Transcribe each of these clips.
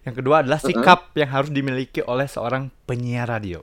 Yang kedua adalah sikap yang harus dimiliki oleh seorang penyiar radio.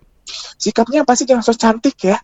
Sikapnya pasti jangan so cantik ya.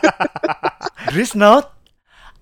Dris Note,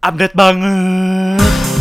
update banget.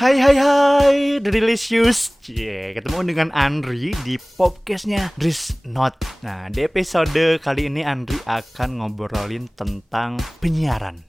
Hai hai hai, The Delicious Cie, ketemu dengan Andri di podcastnya Dris Not. Nah, di episode kali ini Andri akan ngobrolin tentang penyiaran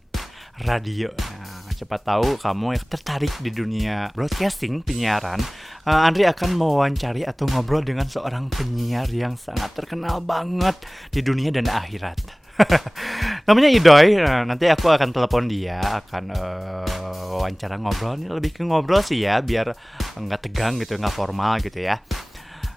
radio. Nah, cepat tahu kamu yang tertarik di dunia broadcasting, penyiaran uh, Andri akan mewawancari atau ngobrol dengan seorang penyiar yang sangat terkenal banget di dunia dan akhirat namanya Idoy. Nah, nanti aku akan telepon dia akan uh, wawancara ngobrol. Ini lebih ke ngobrol sih ya biar nggak tegang gitu nggak formal gitu ya.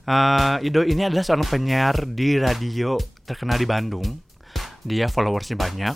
Uh, Idoy ini adalah seorang penyiar di radio terkenal di Bandung. Dia followersnya banyak.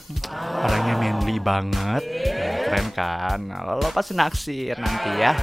Orangnya manly banget. Ya, keren kan? Nah, lo, pasti naksir nanti ya.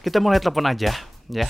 Kita mulai telepon aja ya.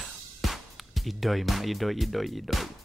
Idoy mana Idoy Idoy Idoy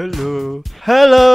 Halo. Halo.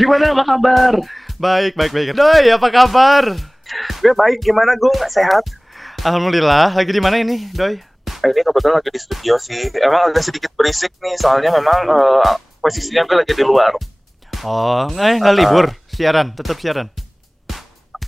Gimana apa kabar? Baik, baik, baik. Doi, apa kabar? Gue baik, gimana gue sehat? Alhamdulillah. Lagi di mana ini, Doi? Eh, ini kebetulan lagi di studio sih. Emang agak sedikit berisik nih, soalnya memang eh, posisinya gue lagi di luar. Oh, eh nggak libur, siaran, tetap siaran.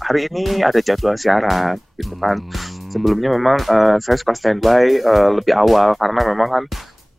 Hari ini ada jadwal siaran, gitu kan. Hmm. Sebelumnya memang eh, saya suka standby eh, lebih awal karena memang kan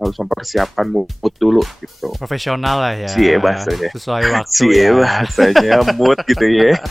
harus mempersiapkan mood dulu gitu. profesional lah ya. Cie bahasanya. Sesuai waktu Cie ya. bahasanya mood gitu ya.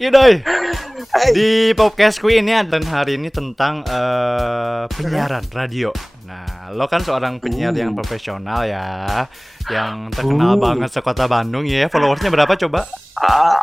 Iya. Hai. Di podcastku ini dan hari ini tentang eh, penyiaran radio. Nah, lo kan seorang penyiar Uh. yang profesional ya, yang terkenal Uh. banget sekota Bandung ya. Followersnya berapa coba? Ah,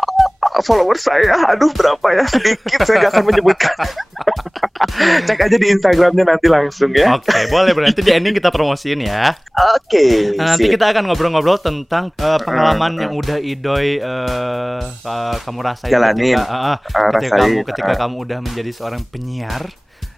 follower saya, aduh berapa ya sedikit saya gak akan menyebutkan. Cek aja di Instagramnya nanti langsung ya. Oke, boleh berarti di ending kita promosiin ya. Oke. Nah, nanti sip. kita akan ngobrol-ngobrol tentang eh, pengalaman yang udah Idoy eh, eh, kamu rasain Jalanin. ketika, eh, Ah, ketika rasain, kamu ketika ah. kamu udah menjadi seorang penyiar.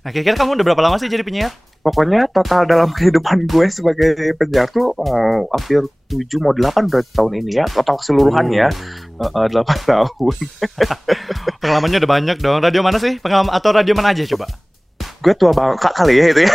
Nah, kira-kira kamu udah berapa lama sih jadi penyiar? Pokoknya total dalam kehidupan gue sebagai penyiar tuh oh, hampir 7 mau 8 berarti tahun ini ya. Total keseluruhan ya. Uh. Eh, eh, 8 tahun. Pengalamannya udah banyak dong. Radio mana sih? Pengalaman atau radio mana aja coba? gue tua banget kak kali ya itu ya.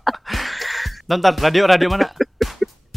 Nonton radio radio mana?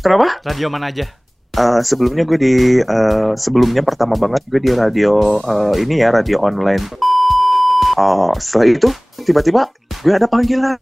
Kenapa? Radio mana aja? Eh, sebelumnya gue di eh, sebelumnya pertama banget gue di radio eh, ini ya radio online. Oh, setelah itu tiba-tiba gue ada panggilan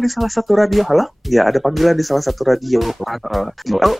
di salah satu radio. Halo? Ya, ada panggilan di salah satu radio. Eh, oh,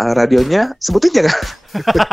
eh, radionya sebutin jangan?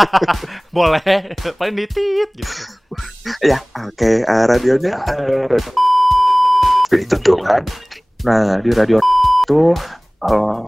Boleh. Paling ditit gitu. ya, oke. eh, radionya eh, itu tuh kan. Nah, di radio itu eh,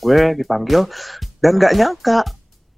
gue dipanggil dan nggak nyangka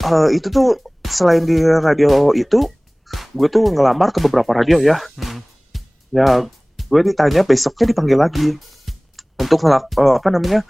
eh, itu tuh selain di radio itu gue tuh ngelamar ke beberapa radio ya. Hmm. Ya, gue ditanya besoknya dipanggil lagi untuk ngelak eh, apa namanya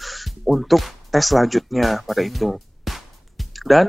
untuk tes selanjutnya pada itu. Dan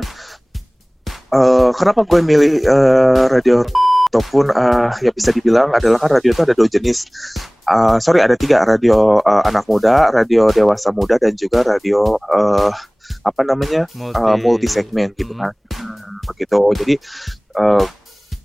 eh, kenapa gue milih eh, radio ataupun eh, ya bisa dibilang adalah kan radio itu ada dua jenis. Eh, sorry ada tiga radio eh, anak muda, radio dewasa muda dan juga radio eh, apa namanya uh, multi segmen gitu Hmm. kan. Hmm, begitu. Jadi uh,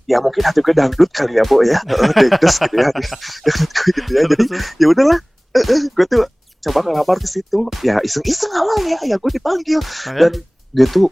ya mungkin hati gue dangdut kali ya bu ya. Uh, dangdus gitu ya. Dangdut gue gitu ya. Jadi ya udahlah gue tuh coba ngelamar ke situ ya iseng-iseng awalnya ya gue dipanggil Dan dan dia tuh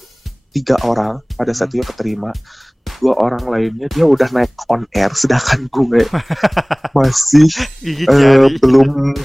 tiga orang pada saat Hmm. itu keterima dua orang lainnya dia udah naik on air sedangkan gue masih gigi jari. belum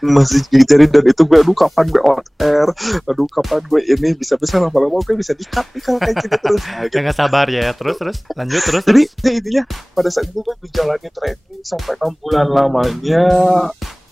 masih gigi jari dan itu gue aduh kapan gue on air aduh kapan gue ini bisa bisa lama-lama gue bisa di cut nih kalau kayak gini terus Nah, gitu. Jangan sabar ya. Terus terus lanjut terus. jadi terus. ya intinya pada saat itu gue menjalani training sampai enam bulan lamanya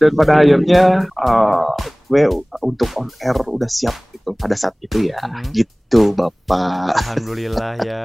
dan pada akhirnya uh, gue untuk on air udah siap gitu pada saat itu ya Hmm. gitu bapak Alhamdulillah ya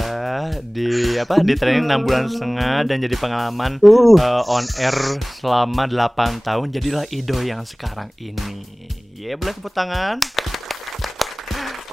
di apa di training 6 bulan setengah dan jadi pengalaman uh, uh, on air selama 8 tahun jadilah Ido yang sekarang ini. Ya boleh tepuk tangan.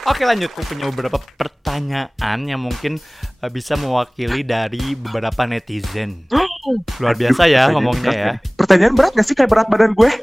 Oke lanjut, aku punya beberapa pertanyaan yang mungkin uh, bisa mewakili dari beberapa netizen. Luar biasa ya ngomongnya berat ya. Pertanyaan berat gak sih kayak berat badan gue?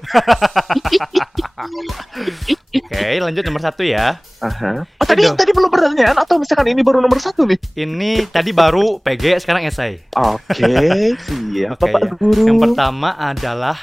Oke, lanjut nomor satu ya. Aha. Oh tadi Aduh. tadi belum pertanyaan atau misalkan ini baru nomor satu nih? Ini tadi baru PG, sekarang esai. Oke, siap Oke, Bapak ya. Guru. Yang pertama adalah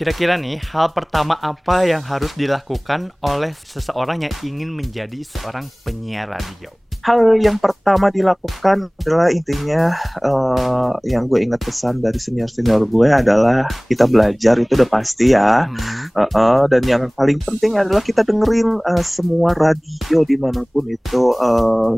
kira-kira nih hal pertama apa yang harus dilakukan oleh seseorang yang ingin menjadi seorang penyiar radio? Hal yang pertama dilakukan adalah intinya eh, yang gue ingat pesan dari senior-senior gue adalah kita belajar itu udah pasti ya. Hmm. Eh, eh, dan yang paling penting adalah kita dengerin eh, semua radio di mana pun itu eh,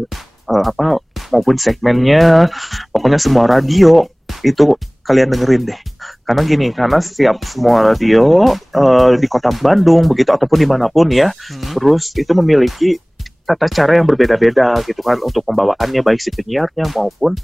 eh, apa maupun segmennya, pokoknya semua radio itu kalian dengerin deh. Karena gini, karena setiap semua radio eh, di kota Bandung begitu ataupun di mana pun ya, Hmm. terus itu memiliki tata cara yang berbeda-beda gitu kan untuk pembawaannya baik si penyiarnya maupun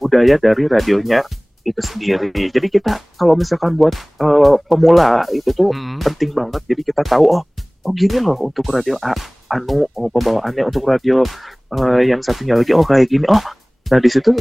budaya dari radionya itu sendiri. Jadi kita kalau misalkan buat eh, pemula itu tuh Hmm. penting banget. Jadi kita tahu oh oh gini loh untuk radio A, anu oh, pembawaannya untuk radio eh, yang satunya lagi oh kayak gini. Oh nah di situ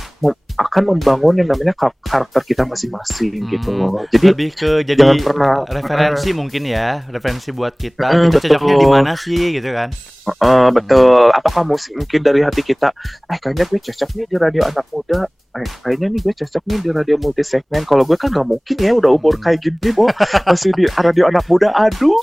akan membangun yang namanya kar- karakter kita masing-masing Hmm. gitu loh. Jadi Lebih ke jadi jangan pernah referensi mungkin ya, referensi buat kita. Mm, kita cocoknya di mana sih gitu kan? Eh, betul. Apakah musik mungkin dari hati kita, eh kayaknya gue cocok nih di radio anak muda, eh kayaknya nih gue cocok nih di radio multi segmen. Kalau gue kan nggak mungkin ya, udah umur Hmm. kayak gini, bo masih di radio anak muda. Aduh.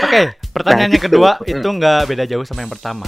Oke, pertanyaan Nah, yang gitu. kedua Mm. itu nggak beda jauh sama yang pertama.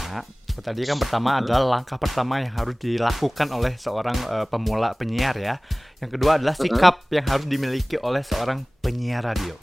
Tadi kan pertama Mm. adalah langkah pertama yang harus dilakukan oleh seorang eh, pemula penyiar ya. Yang kedua adalah sikap yang harus dimiliki oleh seorang penyiar radio.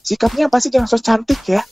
Sikapnya pasti jangan so cantik ya.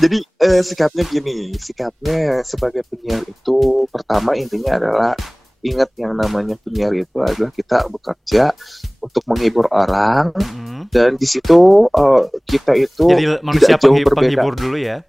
Jadi eh, sikapnya gini, sikapnya sebagai penyiar itu pertama intinya adalah ingat yang namanya penyiar itu adalah kita bekerja untuk menghibur orang Mm-mm. dan di situ eh, kita itu Jadi manusia jauh penghi- berbeda. penghibur dulu ya.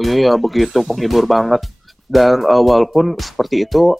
Iya begitu penghibur banget. Dan uh, walaupun seperti itu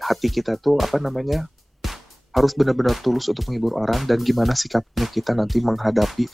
hati kita tuh apa namanya harus benar-benar tulus untuk menghibur orang. Dan gimana sikapnya kita nanti menghadapi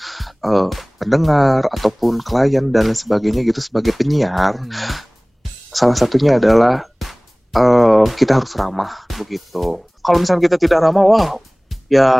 uh, pendengar ataupun klien dan lain sebagainya gitu sebagai penyiar. Hmm. salah satunya adalah uh, kita harus ramah begitu. Kalau misalnya kita tidak ramah wow ya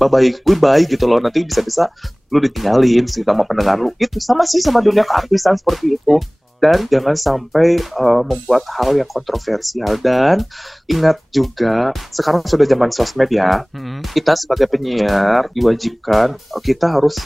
bye bye gue baik gitu loh. Nanti bisa-bisa lu ditinggalin sih sama pendengar lu. Itu sama sih sama dunia keartisan seperti itu. Dan jangan sampai uh, membuat hal yang kontroversial. Dan ingat juga sekarang sudah zaman sosmed ya. Mm-mm. kita sebagai penyiar diwajibkan uh, kita harus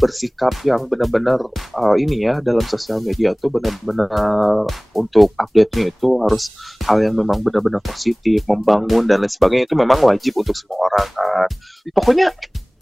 bersikap yang benar-benar uh, ini ya dalam sosial media tuh benar-benar untuk update-nya itu harus hal yang memang benar-benar positif, membangun dan lain sebagainya itu memang wajib untuk semua orang kan. Pokoknya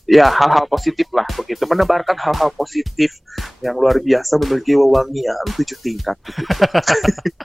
ya hal-hal positif lah begitu, menebarkan hal-hal positif yang luar biasa memiliki wewangian tujuh tingkat. Gitu.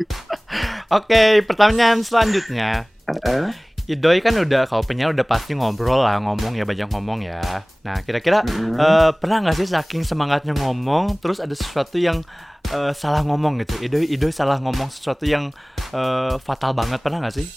Oke, pertanyaan selanjutnya. Uh, Idoy kan udah kalau penyiar udah pasti ngobrol lah, ngomong ya banyak ngomong ya. Nah, kira-kira mm. eh, pernah nggak sih saking semangatnya ngomong terus ada sesuatu yang eh, salah ngomong gitu? Idoy Idoy salah ngomong sesuatu yang eh, fatal banget pernah nggak sih?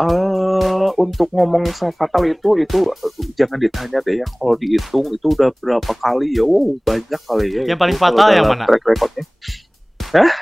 Eh, untuk ngomong soal fatal itu itu uh, jangan ditanya deh ya kalau dihitung itu udah berapa kali ya wow banyak kali ya Yang paling fatal yang mana? track recordnya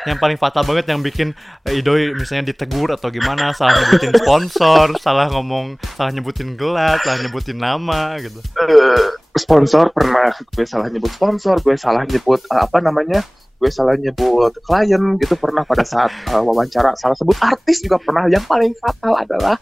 Yang paling fatal banget yang bikin eh, Idoy misalnya ditegur atau gimana, salah nyebutin sponsor, salah ngomong, salah nyebutin gelas, salah nyebutin nama gitu. Eh, sponsor pernah gue salah nyebut sponsor gue salah nyebut uh, apa namanya gue salah nyebut klien gitu. Pernah pada saat uh, wawancara salah sebut artis juga pernah. Yang paling fatal adalah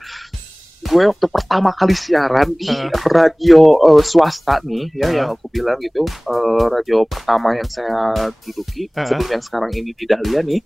gue waktu pertama kali siaran di Uh. radio uh, swasta nih ya Uh. yang aku bilang gitu uh, radio pertama yang saya duduki Uh. sebelum yang sekarang ini di Dahlia nih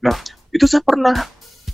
nah itu saya pernah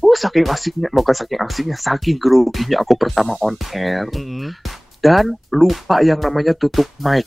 Oh, saking asiknya, bukan saking asiknya, saking groginya aku pertama on air Mm-mm. dan lupa yang namanya tutup mic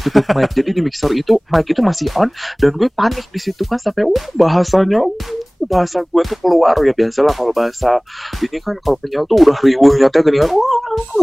tutup mic jadi di mixer itu mic itu masih on dan gue panik di situ kan sampai uh bahasanya uh bahasa gue tuh keluar ya biasalah kalau bahasa ini kan kalau penyiar tuh udah riuhnya teh gini kan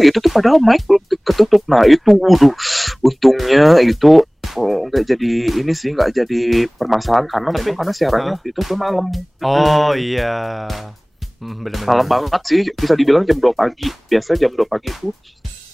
itu tuh padahal mic belum ketutup. Nah itu waduh untungnya itu oh, nggak jadi ini sih nggak jadi permasalahan karena Tapi- memang karena siarannya Hah? itu tuh malam. Oh iya. Hmm, malam banget sih bisa dibilang jam 2 pagi. Biasa jam 2 pagi itu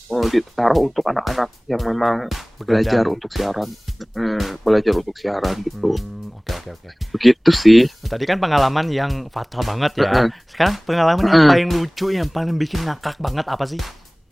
oh, ditaruh untuk anak-anak yang memang belajar Begadang. untuk siaran Hmm, belajar untuk siaran gitu Hmm, oke Oke oke begitu sih Tadi kan pengalaman yang fatal banget ya. Mm-mm. Sekarang pengalaman yang Mm-mm. paling lucu, yang paling bikin ngakak banget apa sih?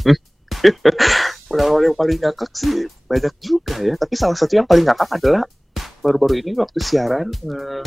pengalaman yang paling ngakak sih banyak juga ya tapi salah satu yang paling ngakak adalah baru-baru ini waktu siaran hmm,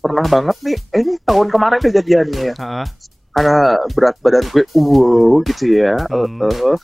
pernah banget nih eh, ini tahun kemarin kejadiannya ya Heeh. Karena berat badan gue wow gitu ya Hmm. Eh, eh.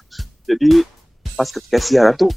jadi pas ketika siaran tuh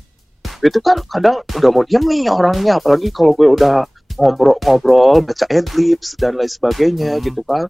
itu kan kadang udah mau diam nih orangnya apalagi kalau gue udah ngobrol-ngobrol baca adlibs dan lain sebagainya Hmm. gitu kan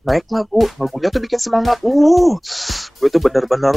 naik lagu lagunya tuh bikin semangat uh gue tuh bener-bener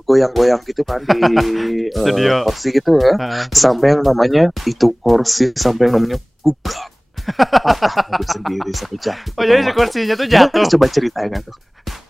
goyang-goyang gitu kan di Studio. kursi gitu ya sampai yang namanya itu kursi sampai yang namanya gubrak patah mobil sendiri jatuh. Oh jadi si kursinya tuh jatuh. Gimana coba ceritain tuh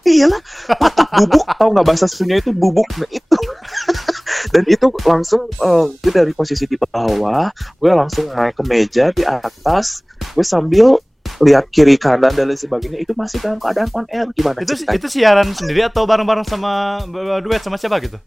iyalah patah bubuk. Tau nggak bahasa Sunda itu bubuk? Nah itu. Dan itu langsung eh, gue dari posisi di bawah gue langsung naik ke meja di atas gue sambil lihat kiri kanan dan lain sebagainya. Itu masih dalam keadaan on air. Gimana Itu itu siaran sendiri atau bareng-bareng sama ber- duet sama siapa gitu?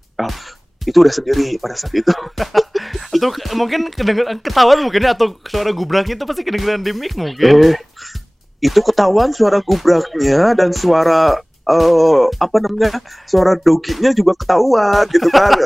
Itu udah sendiri pada saat itu Atau mungkin kedengeran ketahuan mungkin ya, atau suara gubraknya itu pasti kedengeran di mic mungkin. Eh, itu ketahuan suara gubraknya dan suara eh, apa namanya suara doginya juga ketahuan gitu kan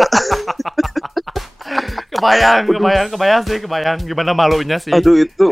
Kebayang, kebayang, kebayang sih, kebayang gimana malunya sih. aduh itu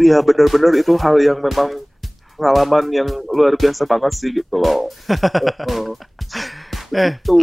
ya benar-benar itu hal yang memang pengalaman yang luar biasa banget sih gitu loh Heeh. Eh. itu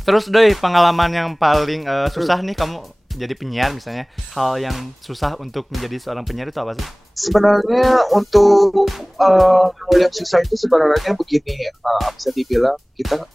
Terus doi pengalaman yang paling eh, susah nih kamu jadi penyiar misalnya hal yang susah untuk menjadi seorang penyiar itu apa sih? sebenarnya untuk eh, hal yang susah itu sebenarnya begini eh, bisa dibilang kita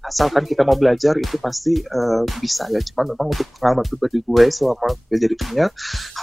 asalkan kita mau belajar itu pasti eh, bisa ya. Cuman memang untuk pengalaman pribadi gue selama gue jadi penyiar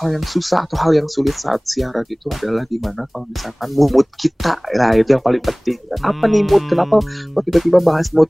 hal yang susah atau hal yang sulit saat siaran itu adalah di mana kalau misalkan mood kita nah itu yang paling penting. Apa nih mood? Kenapa Hmm. kok tiba-tiba bahas mood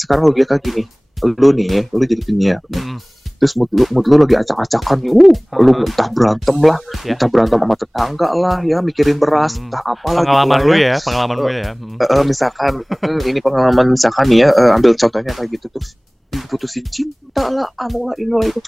sekarang logika gini lu nih lu jadi penyiar nih. Hmm. terus mood lu, mood lu lagi acak-acakan nih uh lu Ha-ha. entah berantem lah Ya. entah berantem sama tetangga lah ya mikirin beras Hmm. entah apalah Pengalaman gitu lu lah ya, pengalaman lu ya. Hmm. Eh, eh, misalkan hmm, ini pengalaman misalkan nih ya eh, ambil contohnya kayak gitu terus diputusin cinta lah anu lah ini lah itu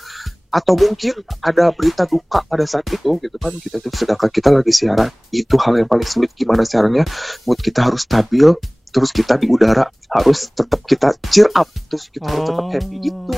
atau mungkin ada berita duka pada saat itu gitu kan kita tuh sedangkan kita lagi siaran itu hal yang paling sulit gimana caranya mood kita harus stabil terus kita di udara harus tetap kita cheer up terus kita harus tetap happy gitu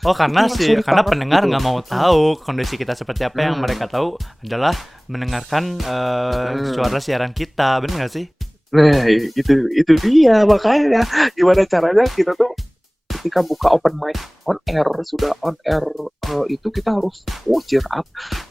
Oh karena Itu yang sih karena pendengar gitu. nggak mau tahu kondisi kita seperti apa yang Hmm. mereka tahu adalah mendengarkan eh, Hmm. suara siaran kita, benar nggak sih? Nah, itu itu dia makanya gimana caranya kita tuh ketika buka open mic on air sudah on air eh, itu kita harus oh cheer up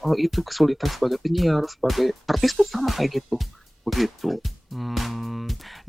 Eh, itu kesulitan sebagai penyiar sebagai artis tuh sama kayak gitu begitu Hmm.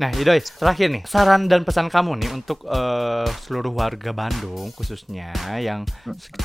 Nah, Idoy, terakhir nih, saran dan pesan kamu nih untuk eh, seluruh warga Bandung khususnya yang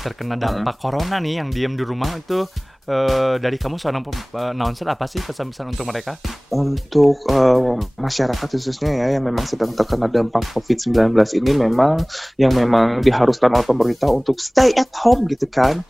terkena dampak corona nih, yang diem di rumah itu eh, dari kamu seorang eh, announcer apa sih pesan-pesan untuk mereka? untuk eh, masyarakat khususnya ya yang memang sedang terkena dampak COVID-19 ini memang yang memang diharuskan oleh pemerintah untuk stay at home gitu kan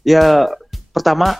ya pertama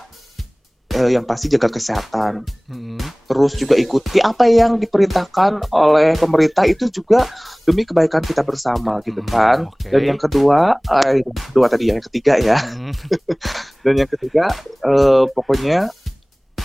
eh, yang pasti jaga kesehatan Hmm. terus juga ikuti apa yang diperintahkan oleh pemerintah itu juga demi kebaikan kita bersama gitu Hmm, kan. oke. Dan yang kedua, eh, yang kedua tadi ya, yang ketiga ya. Hmm. Dan yang ketiga, eh, pokoknya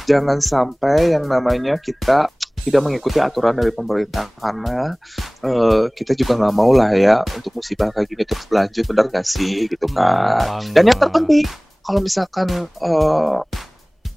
jangan sampai yang namanya kita tidak mengikuti aturan dari pemerintah karena eh, kita juga nggak mau lah ya untuk musibah kayak gini terus berlanjut benar nggak sih gitu kan. Hmm, Dan yang terpenting kalau misalkan eh,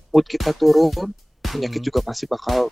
mood kita turun, penyakit Hmm. juga pasti bakal.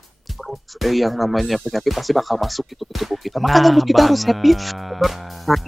Eh, yang namanya penyakit pasti bakal masuk gitu ke tubuh kita. Makanya Nah, mood kita harus happy. banget.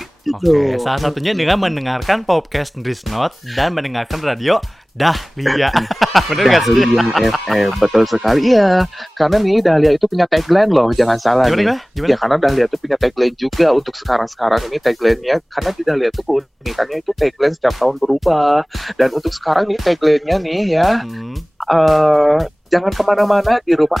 Gitu. Oke, salah satunya dengan mendengarkan podcast Not dan mendengarkan radio Dahlia. Bener gak sih? Dahlia FM betul sekali. Iya, karena nih Dahlia itu punya tagline loh, jangan salah Gimana nih. gimana? Ya karena Dahlia itu punya tagline juga untuk sekarang-sekarang ini tagline-nya karena di Dahlia itu keunikannya itu tagline setiap tahun berubah dan untuk sekarang nih tagline-nya nih ya Hmm. eh jangan ke mana-mana di rumah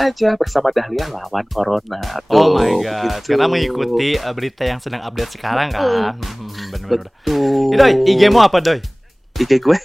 aja bersama Dahlia lawan Corona. Oh Tuh, my god, begitu. karena mengikuti uh, berita yang sedang update sekarang kan. Hmm, Bener-bener. Betul. Ih, Doi, IG-mu apa, Doi? IG gue.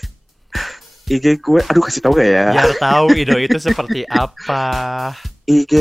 IG gue, aduh kasih tau gak ya? Biar tahu Ido itu seperti apa. IG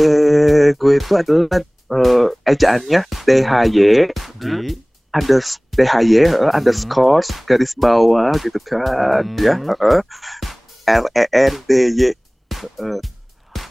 gue itu adalah eh, ejaannya DHY Di unders DHY eh, Hmm. underscore garis bawah gitu kan Hmm. ya. heeh. R E N D Y. Eh,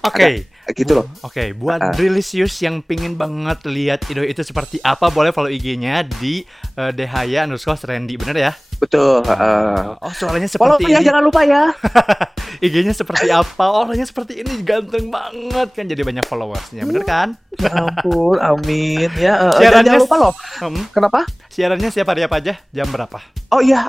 Oke, gitu loh. Oke, buat Ah. Delicious yang pingin banget lihat Ido itu seperti apa, boleh follow IG-nya di uh, Dehaya underscore Randy, bener ya? Betul. heeh. Oh, suaranya Follow seperti ya, ini. jangan lupa ya. IG-nya seperti apa? Oh, orangnya seperti ini, ganteng banget kan, jadi banyak followersnya, bener kan? Ya ampun, amin ya. eh, Siarannya- jangan lupa loh. Hmm, Kenapa? siarannya siapa hari apa aja? Jam berapa? Oh iya,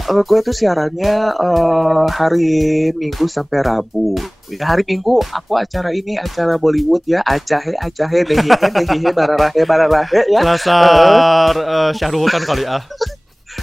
eh, gue tuh siarannya eh, hari Minggu sampai Rabu. Ya, hari Minggu aku acara ini acara Bollywood ya, acahe acahe nehihe nehihe bararahe bararahe ya. Lasar uh, Syahrul kan kali ah.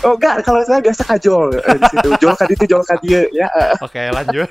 Oh enggak, kalau saya biasa kajol eh, di situ. Jol kadi itu jol kadie ya. eh. Oke, lanjut.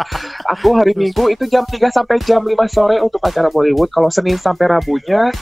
Aku hari Minggu itu jam 3 sampai jam 5 sore untuk acara Bollywood. Kalau Senin sampai Rabunya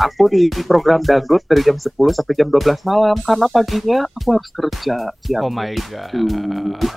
aku di di program dangdut dari jam 10 sampai jam 12 malam karena paginya aku harus kerja siang. Oh my god.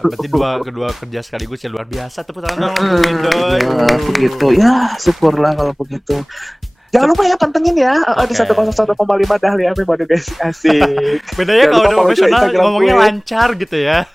Berarti dua kedua kerja sekaligus ya luar biasa. Tepuk tangan dong. Ya, begitu. Ya, syukurlah kalau begitu. Jangan lupa ya pantengin ya eh, di Oke. 101,5 Dahlia Madu guys asik. Bedanya kalau udah profesional ngomongnya lancar gitu ya.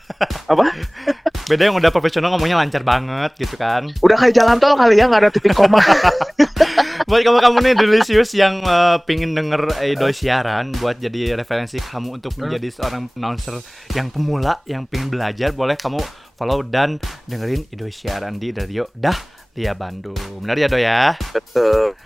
Apa? Beda yang udah profesional ngomongnya lancar banget gitu kan. Udah kayak jalan tol kali ya nggak ada titik koma. Buat kamu-kamu nih delicious yang eh, pingin denger idol siaran buat jadi referensi kamu untuk menjadi seorang announcer yang pemula yang pingin belajar boleh kamu follow dan dengerin idol siaran di radio Dah Lia Bandung. Benar ya Do ya? Betul.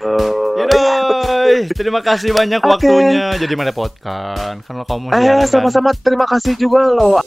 Ya Doy, terima kasih banyak Oke. waktunya jadi merepotkan karena kamu Eh, kan. sama-sama terima kasih juga loh.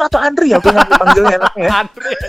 Atau Andri ya gue nggak panggilnya enaknya ya. Andre.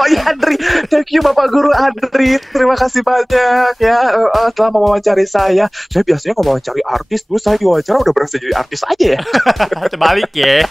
Oh iya Andri, thank you Bapak Guru Andri, terima kasih banyak ya eh, eh, telah mewawancari saya. Saya biasanya nggak mewawancari artis, dulu saya diwawancara udah berasa jadi artis aja ya. Terbalik ya.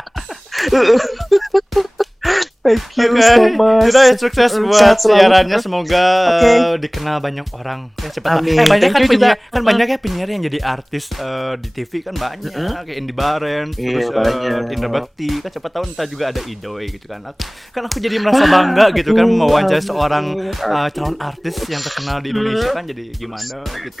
Thank you Oke, so much. Yaudah, sukses Mm, buat siarannya. Semoga Oke. eh, dikenal banyak orang. Ya, tahu. Amin. Eh, banyak Thank kan penyiar, juga. kan banyak ya penyiar yang jadi artis eh, di TV kan banyak. Mm-mm. Kayak Indi Barens, Iya, terus banyak. Indra Bekti. Kan siapa tahu ntar juga ada Idoy gitu kan. Aku- Kan aku jadi merasa bangga gitu kan mewawancarai seorang eh, calon artis yang terkenal di Indonesia kan jadi gimana gitu.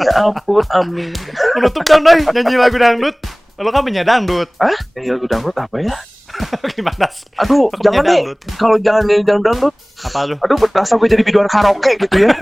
Ya ampun, amin. Menutup dong, nyanyi lagu dangdut. Lo kan penyanyi dangdut. Ah, nyanyi lagu dangdut apa ya? Gimana sih? Aduh, Aku jangan deh. Kalau jangan nyanyi dangdut, dangdut, Apa lu? aduh berasa gue jadi biduan karaoke gitu ya.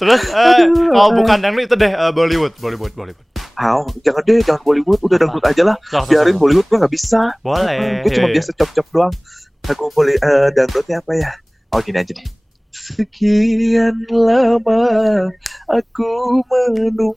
Terus eh, kalau bukan dangdut itu deh eh, Bollywood, Bollywood, Bollywood. Aw, jangan deh, jangan Bollywood, udah dangdut aja lah. Sok, sok, Biarin sok. Bollywood gue nggak bisa. Boleh. gue cuma biasa cop-cop doang. Lagu boleh eh, dangdutnya apa ya? Oh gini aja deh. Sekian lama aku menunggu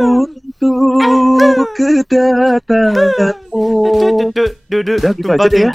untuk kedatanganmu. Udah, gitu aja deh ya.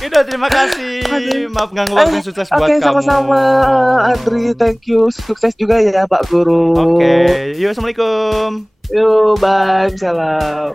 Udah terima kasih. Maaf ganggu waktu Eh, sukses Oke, buat kamu. sama-sama Andri, thank you. Sukses juga ya Pak Guru. Oke, yuk assalamualaikum. Yuk, bye, salam.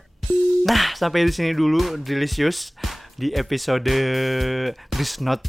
Nah, sampai di sini dulu Delicious di episode This Not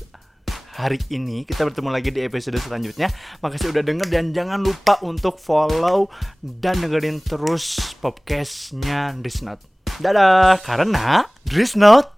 hari ini. Kita bertemu lagi di episode selanjutnya. Makasih udah denger dan jangan lupa untuk follow dan dengerin terus podcastnya This Not. Dadah, karena This Not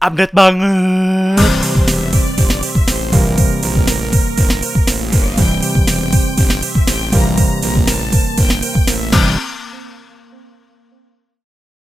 update banget.